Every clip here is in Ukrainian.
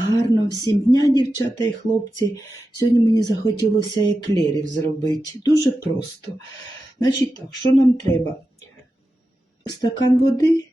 Гарно всім дня, дівчата і хлопці. Сьогодні мені захотілося еклерів зробити. Дуже просто. Значить так, що нам треба? Стакан води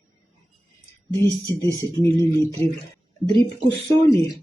210 мл, дрібку солі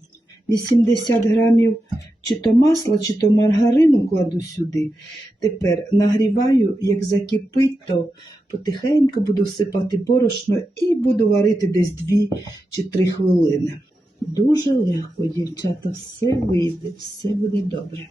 80 грамів, чи то масла, чи то маргарину кладу сюди. Тепер нагріваю, як закипить, то потихеньку буду всипати борошно і буду варити десь 2 чи 3 хвилини. Дуже легко, дівчата, все вийде, все буде добре.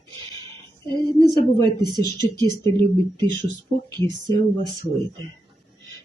Е, Не забувайтеся, що тісто любить тишу спокій, і все у вас вийде.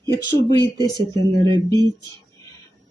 Якщо боїтеся, то не робіть.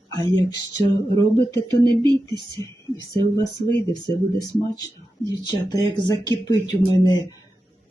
А якщо робите, то не бійтеся, і все у вас вийде, все буде смачно. Дівчата, як закипить у мене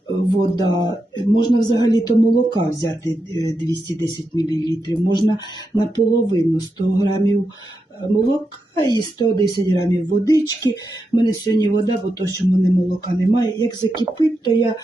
вода, можна взагалі то молока взяти е, 210 мл, можна наполовину 100 грамів е, молока і 110 грамів водички. У мене сьогодні вода, бо то, що в мене молока немає. Як закипить, то я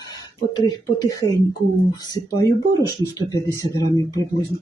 потихеньку всипаю борошно 150 грамів приблизно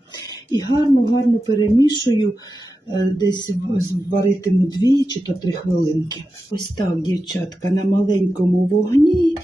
і гарно-гарно перемішую. е, Десь в- зваритиму дві чи то три хвилинки. Ось так, дівчатка, на маленькому вогні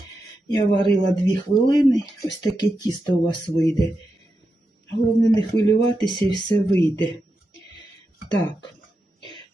я варила дві хвилини. Ось таке тісто у вас вийде. Головне не хвилюватися і все вийде. Так,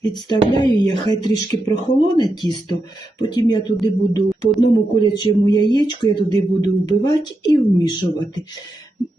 відставляю я, хай трішки прохолоне тісто, потім я туди буду по одному курячому яєчку, я туди буду вбивати і вмішувати.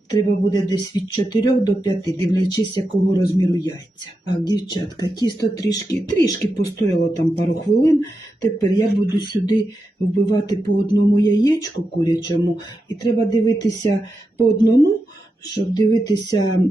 Треба буде десь від 4 до 5, дивлячись, якого розміру яйця. Так, дівчатка, тісто трішки, трішки постояло там пару хвилин. Тепер я буду сюди вбивати по одному яєчку курячому, і треба дивитися по одному, щоб дивитися,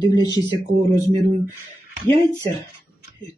дивлячись, якого розміру яйця,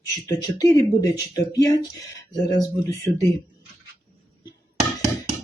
чи то 4 буде, чи то 5. Зараз буду сюди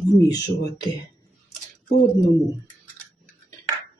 вмішувати по одному.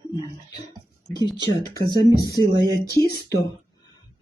От. Дівчатка, замісила я тісто,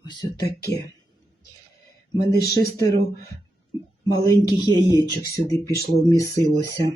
ось отаке. У мене шестеро маленьких яєчок сюди пішло, вмісилося.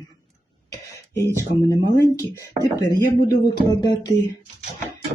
Яєчка в мене маленькі. Тепер я буду викладати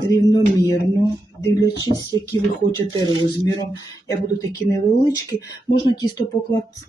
рівномірно, дивлячись, які ви хочете розміром. Я буду такі невеличкі. Можна тісто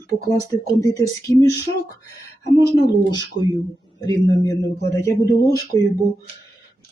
покласти в кондитерський мішок, а можна ложкою рівномірно викладати. Я буду ложкою, бо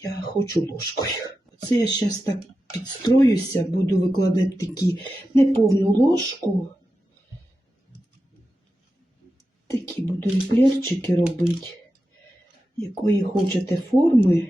я хочу ложкою. Це я зараз так підстроюся, буду викладати такі неповну ложку. Такі буду еклерчики робити, якої хочете форми.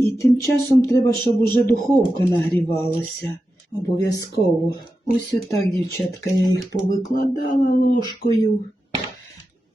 І тим часом треба, щоб уже духовка нагрівалася. Обов'язково. Ось отак, дівчатка, я їх повикладала ложкою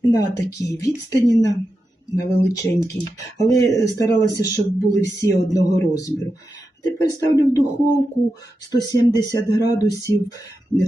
на такій відстані на, на величенькій. Але старалася, щоб були всі одного розміру. Тепер ставлю в духовку 170 градусів,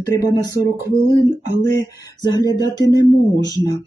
треба на 40 хвилин, але заглядати не можна.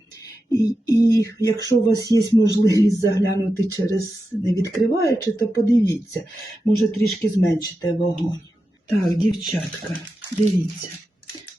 І, якщо у вас є можливість заглянути через не відкриваючи, то подивіться, може трішки зменшите вогонь. Так, дівчатка, дивіться,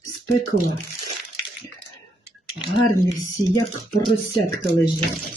спекла. Гарні всі, як поросятка лежать.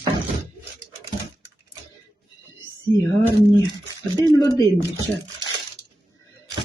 Всі гарні. Один в один, дівчат.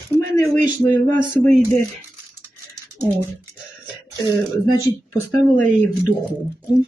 У мене вийшло і у вас вийде. От. Е, значить, поставила я їх в духовку.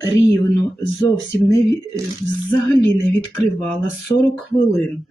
Рівно, зовсім не, е, взагалі не відкривала 40 хвилин.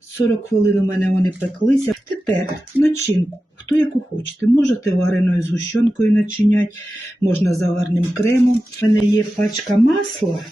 40 хвилин у мене вони пеклися. Тепер начинку, хто яку хочете. Можете вареною згущенкою начиняти, можна заварним кремом. У мене є пачка масла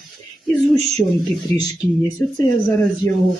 і згущенки трішки є. Оце я зараз його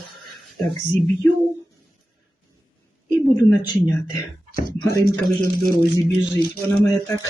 так зіб'ю і буду начиняти. Маринка вже в дорозі біжить. Вона мене так,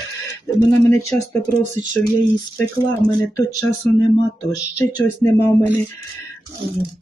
вона мене часто просить, щоб я її спекла. У мене то часу нема, то ще чогось нема у мене.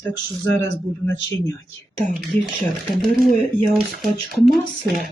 Так що зараз буду начиняти. Так, дівчатка, беру я ось пачку масла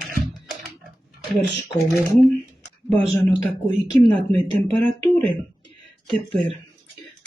вершкового, бажано такої кімнатної температури. Тепер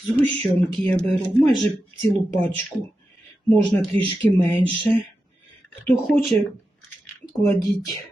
згущенки я беру майже цілу пачку, можна трішки менше. Хто хоче, кладіть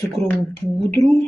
цукрову пудру.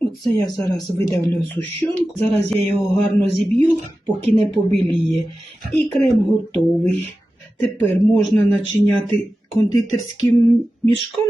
Оце я зараз видавлю зущенку. Зараз я його гарно зіб'ю, поки не побіліє. І крем готовий. Тепер можна начиняти кондитерським мішком,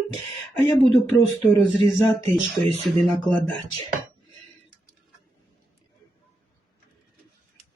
а я буду просто розрізати і сюди накладати.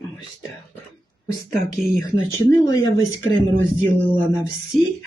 Ось так. Ось так я їх начинила, я весь крем розділила на всі.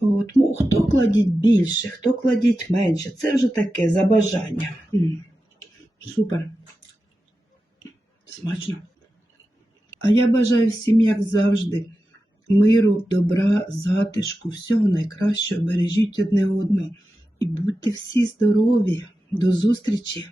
От, ну, хто кладіть більше, хто кладіть менше. Це вже таке за бажанням. М, Супер. Смачно. А я бажаю всім, як завжди, миру, добра, затишку, всього найкращого. Бережіть одне одного. І будьте всі здорові. До зустрічі!